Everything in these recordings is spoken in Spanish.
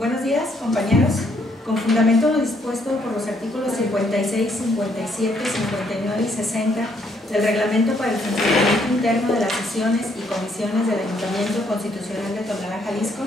Buenos días, compañeros. Con fundamento en lo dispuesto por los artículos 56, 57, 59 y 60 del Reglamento para el funcionamiento interno de las sesiones y comisiones del Ayuntamiento Constitucional de Tonalá, Jalisco,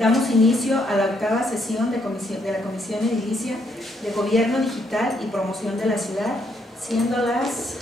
damos inicio a la octava sesión de, de la Comisión Edilicia de Gobierno Digital y Promoción de la Ciudad, siendo las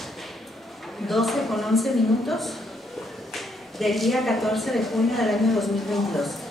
12 con 11 minutos del día 14 de junio del año 2022.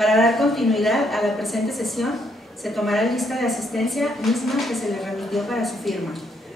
Para dar continuidad a la presente sesión, se tomará lista de asistencia misma que se le remitió para su firma,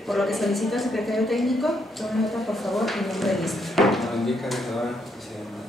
por lo que solicito al secretario técnico, tome nota por favor y nombre de lista. Indica regidora presidenta.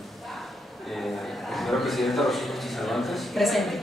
Eh, regidora presidenta Rocío Cervantes. Presente.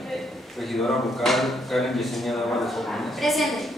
Regidora vocal Karen Yesenia Ordóñez. Presente.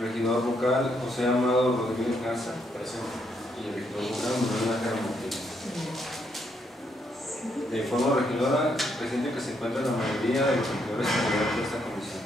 Regidor vocal José Amado Rodríguez Garza. Presente. Y el regidor vocal Manuel Ángel Martínez. Informo regidora, presente que se encuentra la mayoría de los regidores de esta comisión.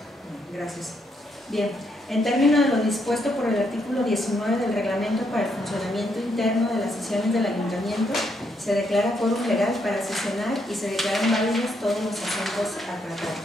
Gracias. Bien, en términos de lo dispuesto por el artículo 19 del Reglamento para el funcionamiento interno de las sesiones del Ayuntamiento, se declara quórum legal para sesionar y se declaran válidos todos los asuntos a tratar.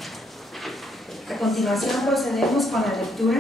A continuación procedemos con la lectura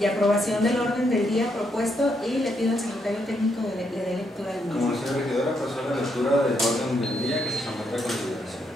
y aprobación del orden del día propuesto y le pido al secretario técnico de, de, de lectura del Como mismo. señora regidora, pasó la lectura del orden del día que se somete a consideración.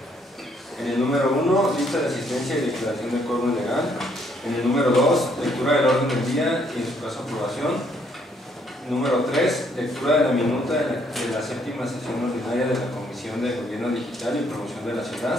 En el número 1, lista de asistencia y declaración de quórum legal. En el número 2, lectura del orden del día y en su caso aprobación. Número 3, lectura de la minuta de la, de la séptima sesión ordinaria de la Comisión de Gobierno Digital y Promoción de la Ciudad.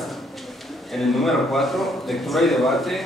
En el número 4, lectura y debate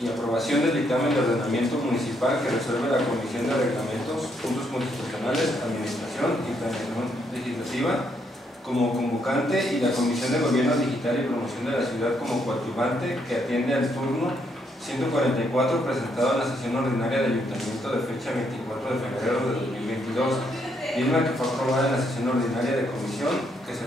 y aprobación del dictamen de ordenamiento municipal que resuelve la Comisión de Reglamentos, Puntos Constitucionales, Administración y Planeación Legislativa como convocante y la Comisión de Gobierno Digital y Promoción de la Ciudad como coadyuvante que atiende al turno 144 presentado en la sesión ordinaria del Ayuntamiento de fecha 24 de febrero de 2022, misma que fue aprobada en la sesión ordinaria de comisión que, se,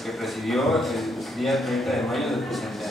que presidió el día 30 de mayo del presente.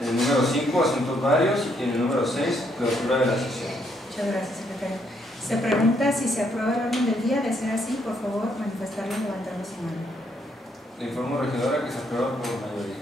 En el número 5, asuntos varios, y en el número 6, clausura de la sesión. Muchas gracias, secretario. Se pregunta si se aprueba el orden del día. De ser así, por favor, manifestarlo levantando su mano. Le informo, regidora, que se aprueba por mayoría.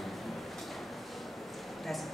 Gracias.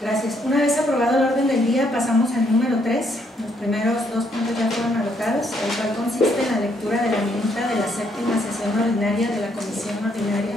Gracias. Una vez aprobado el orden del día, pasamos al número 3. Los primeros dos puntos ya fueron anotados, el cual consiste en la lectura de la minuta de la séptima sesión ordinaria de la Comisión Ordinaria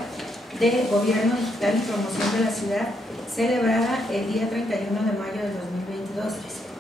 de Gobierno Digital y Promoción de la Ciudad, celebrada el día 31 de mayo de 2022.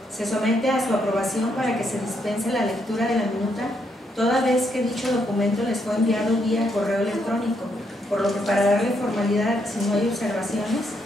Se somete a su aprobación para que se dispense la lectura de la minuta, toda vez que dicho documento les fue enviado vía correo electrónico, por lo que para darle formalidad, si no hay observaciones,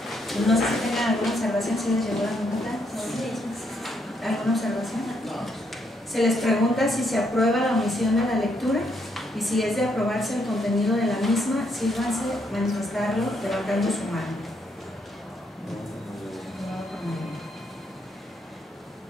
no sé si tengan alguna observación, si les llegó la minuta. ¿Alguna observación? Se les pregunta si se aprueba la omisión de la lectura y si es de aprobarse el contenido de la misma, sírvanse manifestarlo levantando su mano.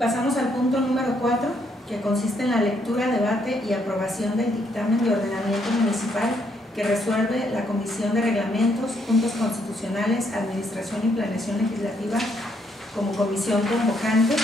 Pasamos al punto número 4, que consiste en la lectura, debate y aprobación del dictamen de ordenamiento municipal que resuelve la Comisión de Reglamentos, Puntos Constitucionales, Administración y Planeación Legislativa como comisión convocante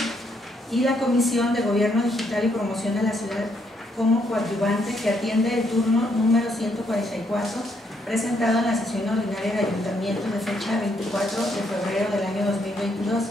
y la Comisión de Gobierno Digital y Promoción de la Ciudad como coadyuvante que atiende el turno número 144 presentado en la sesión ordinaria del Ayuntamiento de fecha 24 de febrero del año 2022,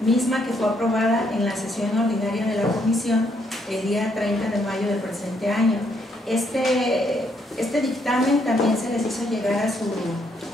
misma que fue aprobada en la sesión ordinaria de la Comisión el día 30 de mayo del presente año. Este, este dictamen también se les hizo llegar a su,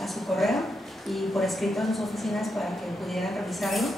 a su correo y por escrito a sus oficinas para que pudieran revisarlo.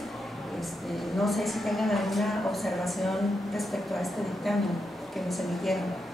Este, no sé si tengan alguna observación respecto a este dictamen que nos emitieron.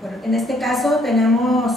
Bueno, en este caso tenemos,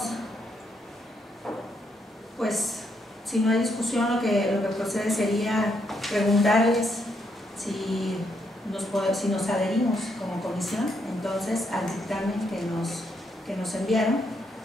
pues, si no hay discusión, lo que, lo que procede sería preguntarles si nos, si nos adherimos como comisión, entonces, al dictamen que nos, que nos enviaron,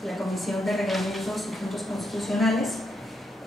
la Comisión de Reglamentos y Puntos Constitucionales,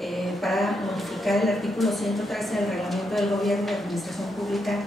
eh, para modificar el artículo 113 del Reglamento del Gobierno de Administración Pública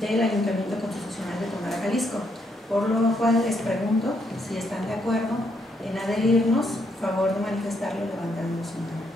del Ayuntamiento Constitucional de Tonalá, Jalisco. Por lo cual les pregunto si están de acuerdo en adherirnos, favor de manifestarlo levantando su mano.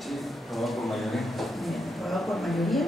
Sí, aprobado por mayoría. Bien, aprobado por mayoría.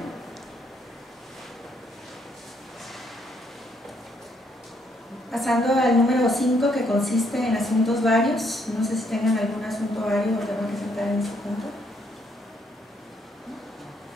Pasando al número 5 que consiste en asuntos varios. No sé si tengan algún asunto vario o tengo que sentar en este punto.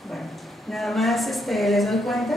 Bueno, nada más este, les doy cuenta.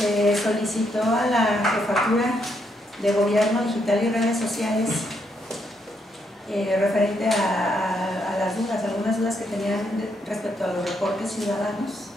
Se solicitó a la jefatura de gobierno digital y redes sociales eh, referente a, las dudas, algunas dudas que tenían respecto a los reportes ciudadanos,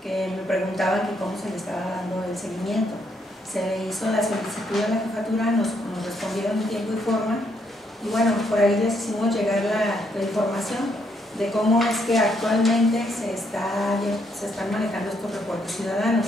que me preguntaban que cómo se le estaba dando el seguimiento. Se le hizo la solicitud a la jefatura, nos, respondieron en tiempo y forma, y bueno, por ahí les hicimos llegar la, información de cómo es que actualmente se están manejando estos reportes ciudadanos.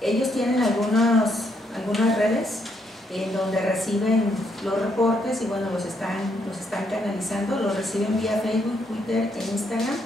Ellos tienen algunos, algunas redes en donde reciben los reportes y bueno, los están, los están canalizando, los reciben vía Facebook, Twitter e Instagram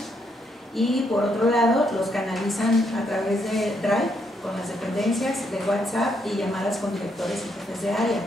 y por otro lado los canalizan a través de Drive con las dependencias de WhatsApp y llamadas con directores y jefes de área.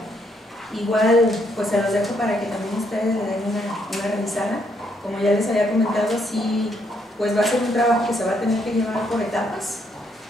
Igual, pues se los dejo para que también ustedes le den una, una revisada. Como ya les había comentado, sí, pues va a ser un trabajo que se va a tener que llevar por etapas.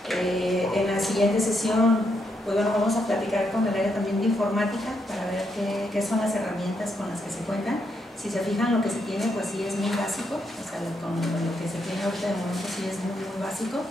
Eh, en la siguiente sesión pues bueno, vamos a platicar con el área también de informática para ver qué, qué son las herramientas con las que se cuentan. Si se fijan, lo que se tiene, pues sí es muy básico, o sea, con lo que se tiene ahorita de momento sí es muy, muy básico,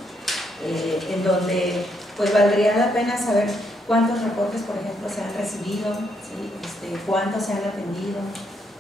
eh, en donde pues valdría la pena saber cuántos reportes, por ejemplo, se han recibido, ¿sí? este, cuántos se han atendido,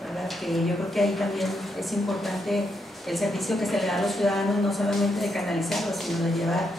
¿verdad? Que yo creo que ahí también es importante el servicio que se le da a los ciudadanos, no solamente de canalizarlos, sino de llevar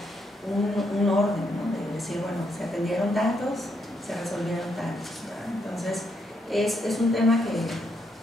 un, orden, ¿no? de decir, bueno, se atendieron tantos, se resolvieron tantos. ¿verdad? Entonces, es, es un tema que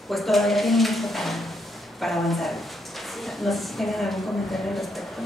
pues todavía tiene mucho para, para avanzar. No sé si tienen algún comentario al respecto.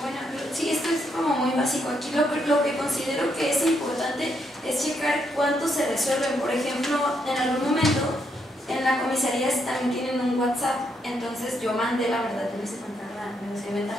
Bueno, sí, esto es como muy básico. Aquí lo, lo que considero que es importante es checar cuánto se resuelven. Por ejemplo, en algún momento en la comisaría también tienen un WhatsApp, entonces yo mandé, la verdad, yo contar la me sé inventar.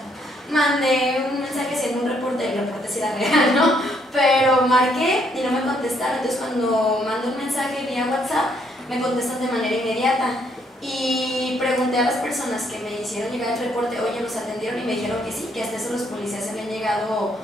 Mandé un mensaje haciendo un reporte, el reporte sí era real, ¿no? Pero marqué y no me contestaron, entonces cuando mando un mensaje vía WhatsApp, me contestan de manera inmediata. Y pregunté a las personas que me hicieron llegar el reporte, oye, ¿los atendieron? Y me dijeron que sí, que hasta eso los policías habían llegado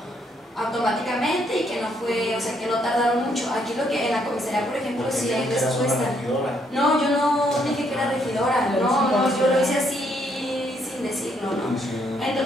automáticamente y que no fue, o sea, que no tardaron mucho. Aquí lo que en la comisaría, por ejemplo, Porque sí hay respuesta. regidora. No, yo no dije que era regidora, no, no, yo lo hice así sin decirlo, ¿no?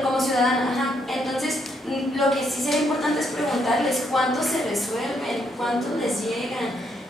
Como ciudadana, ajá. Entonces, mm, lo que sí sería importante es preguntarles cuántos se resuelven, cuántos les llegan.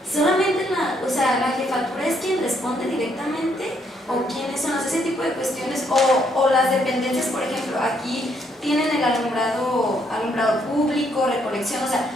Solamente la, o sea, la jefatura es quien responde directamente o quiénes son, ese tipo de cuestiones o, o las dependencias, por ejemplo, aquí tienen el alumbrado, alumbrado público, recolección, o sea,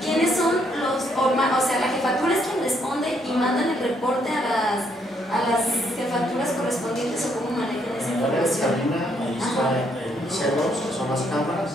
quiénes son los, o, sea, la jefatura es quien responde y mandan el reporte a las, a las jefaturas correspondientes o cómo manejan esa información. Está el C2, que son las cámaras,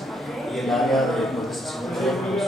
y el área de contestación de teléfonos.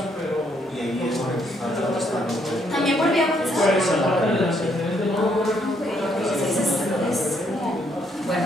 Y ahí es donde están contestando. También por vía como Bueno,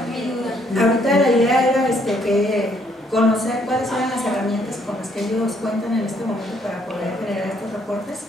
ahorita la idea era este, que conocer cuáles eran las herramientas con las que ellos cuentan en este momento para poder generar estos reportes.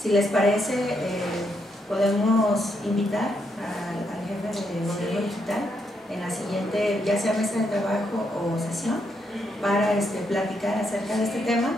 Si les parece, eh, podemos invitar al, al jefe de gobierno digital en la ya sea mesa de trabajo o sesión, para este, platicar acerca de este tema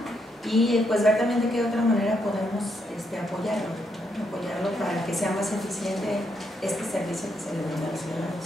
y pues ver también de qué otra manera podemos este, apoyarlo, apoyarlo para que sea más eficiente este servicio que se le brinda a los ciudadanos.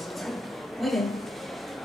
Muy bien.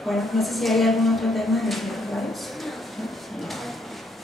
Bueno, no sé si hay algún otro tema en los varios.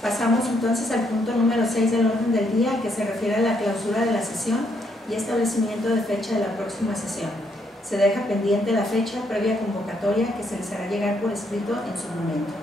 Pasamos entonces al punto número 6 del orden del día, que se refiere a la clausura de la sesión y establecimiento de fecha de la próxima sesión. Se deja pendiente la fecha previa convocatoria que se les hará llegar por escrito en su momento.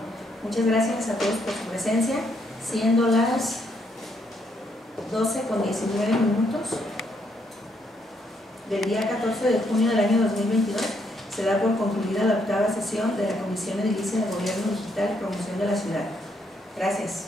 Muchas gracias a todos por su presencia, siendo las 12 con 19 minutos del día 14 de junio del año 2022 se da por concluida la octava sesión de la Comisión Edilicia de Gobierno Digital y Promoción de la Ciudad. Gracias.